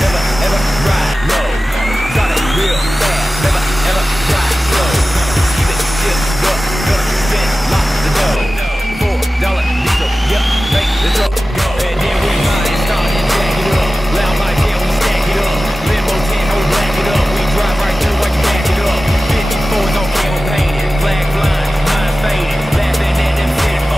never ever ride. low.